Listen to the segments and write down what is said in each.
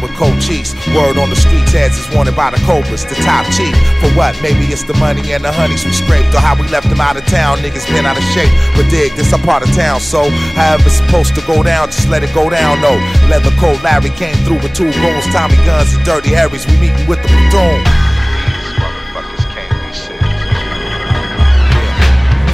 With cold cheese. Word on the streets, heads is wanted by the Cobras, the top chief. For what? Maybe it's the money and the honeys we scraped, or how we left them out of town. Niggas been out of shape. But dig, this a part of town, so however it's supposed to go down, just let it go down, no. Leather coat Larry came through with two goals, Tommy guns, and dirty Harrys. We meeting with the platoon. These motherfuckers can't be serious.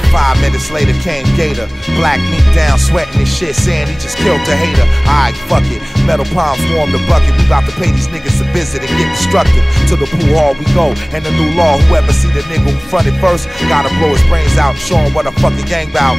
Five minutes later came Gator. Black meat down, sweating shit, saying he just killed the hater. Alright, fuck it. Metal palms warm the bucket. We about to pay these niggas a visit and get destructive. To the pool hall we go. And the new law, whoever see the nigga who fronted first, gotta blow his brains out, show him what a fucking gang bout.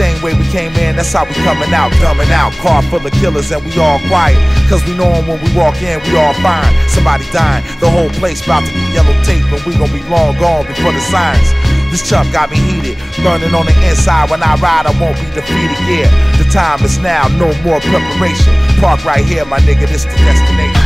Same way we came in, that's how we coming out, dumbing out. Car full of killers and we all quiet. Cause we know when we walk in, we all fine. Somebody dying, the whole place about to get yellow tape, and we gon' be long gone before the signs. This chump got me heated, burning on the inside. When I ride, I won't be defeated. Yeah, the time is now, no more preparation. Park right here, my nigga, this the destination.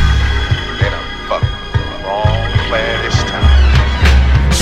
Done fucked the wrong time.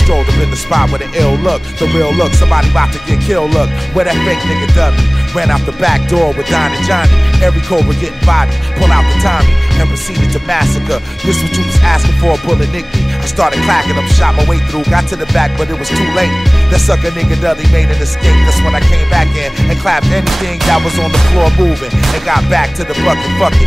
Strolled up in the spot with an ill look, the real look. Somebody about to get killed. Look, where that fake nigga W ran out the back door with Don and Johnny. Every cobra getting body, pull out the Tommy and proceeded to massacre. This what you was asking for, a bullet nigga. I started clacking up, shot my way through, got to the back, but it was too late. That sucker nigga Dudley made an escape. That's when I came back in clapped anything that was on the floor moving and got back to the bucket. Fuck it,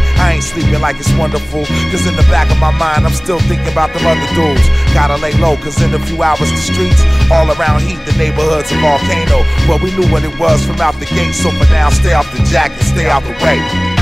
I ain't sleeping like it's wonderful. Cause in the back of my mind, I'm still thinking about them other dudes. Gotta lay low, cause in a few hours, the streets all around heat, the neighborhood's a volcano. But we knew what it was from out the gate, so for now, stay off the jack and stay out the way.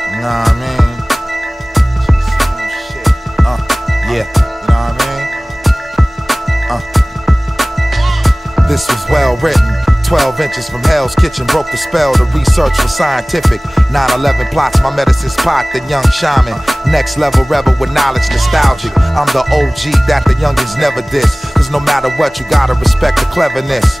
Written. 12 inches from Hell's Kitchen broke the spell. The research was scientific. 9 11 plots, my medicine's pot, the young shaman. Next level rebel with knowledge, nostalgic. I'm the OG that the youngins never diss. Cause no matter what, you gotta respect the cleverness.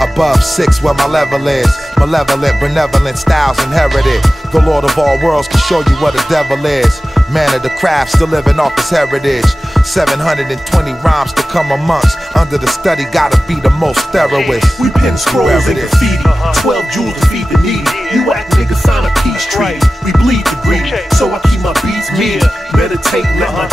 Above six, where my level is. Malevolent, benevolent styles inherited. The Lord of all worlds can show you what a devil is. Man of the craft, still living off his heritage. 720 rhymes to come amongst. Under the study, gotta be the most thoroughness. We pen scrolls Whoever and it is. graffiti. 12 jewels to feed the needy. You act nigga sign a peace treaty. We bleed the greedy. Okay. So I keep my beats meaty. Yeah. Meditate, let my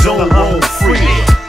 dome uh-huh. roam free.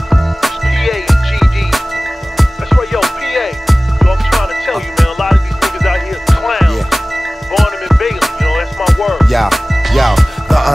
It's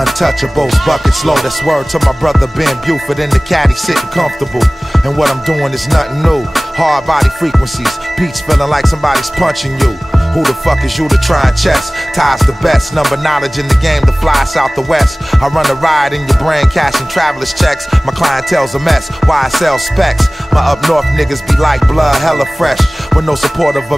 untouchables, buckets low. That's word to my brother Ben Buford in the caddy, sitting comfortable. And what I'm doing is nothing new. Hard body frequencies, beats feeling like somebody's punching you. Who the fuck is you to try and chess? Ties the best, number knowledge in the game to fly south to west. I run a ride in your brain, cashing travelers checks. My clientele's a mess, why I sell specs. My up north niggas be like blood, hella fresh. With no support of a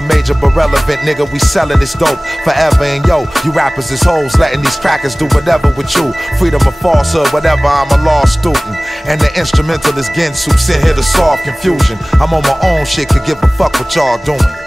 major but relevant nigga, we selling this dope forever. And yo, you rappers is hoes, letting these crackers do whatever with you. Freedom of falsehood, whatever, I'm a law student. And the instrumental is Ginsu, sent here to solve confusion. I'm on my own shit, could give a fuck what y'all doing.